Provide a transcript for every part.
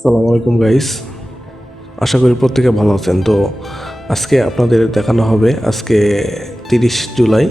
আসসালামু আলাইকুম গাইস আশা করি প্রত্যেকে ভালো আছেন। তো আজকে আপনাদের দেখানো হবে, আজকে তিরিশ জুলাই।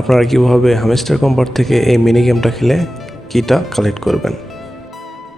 আপনারা কীভাবে হামেস্টার কম্পার থেকে এই মিনি গেমটা খেলে কিটা কালেক্ট করবেন?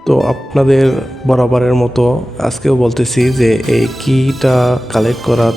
তো আপনাদের বরাবরের মতো আজকেও বলতেছি যে এই কিটা কালেক্ট করা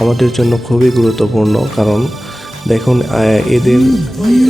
আমাদের জন্য খুবই গুরুত্বপূর্ণ, কারণ দেখুন এদের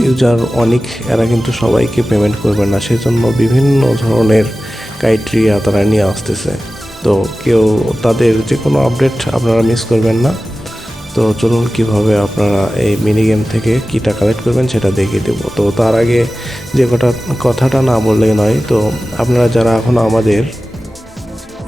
ইউজার অনেক, এরা কিন্তু সবাইকে পেমেন্ট করবে না। সেজন্য বিভিন্ন ধরনের ক্রাইটেরিয়া তারা নিয়ে আসতেছে। তো কেউ, তাদের যে কোনো আপডেট আপনারা মিস করবেন না। তো চলুন কীভাবে আপনারা এই মিনি গেম থেকে কিটা কালেক্ট করবেন সেটা দেখিয়ে দেবো। তো তার আগে যে কটা কথাটা না বললেই নয়, তো আপনারা যারা এখনও আমাদের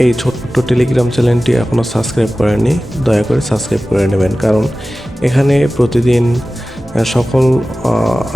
এই ছোট্ট টেলিগ্রাম চ্যানেলটি এখনও সাবস্ক্রাইব করেননি, দয়া করে সাবস্ক্রাইব করে নেবেন। কারণ এখানে প্রতিদিন সকল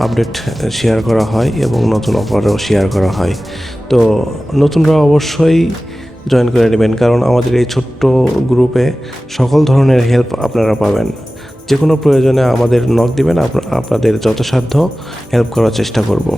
আপডেট শেয়ার করা হয় এবং নতুন অফারও শেয়ার করা হয়। তো নতুনরা অবশ্যই জয়েন করে নেবেন, কারণ আমাদের এই ছোট্ট গ্রুপে সকল ধরনের হেল্প আপনারা পাবেন। যে কোনো প্রয়োজনে আমাদের নক দিবেন আপনাদের যথাসাধ্য হেল্প করার চেষ্টা করব।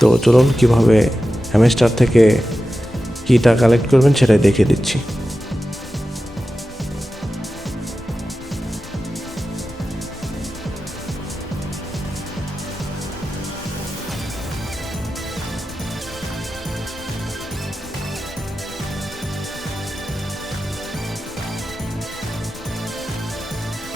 তো চলুন কীভাবে হ্যামেস্টার থেকে কিটা কালেক্ট করবেন সেটাই দেখে দিচ্ছি।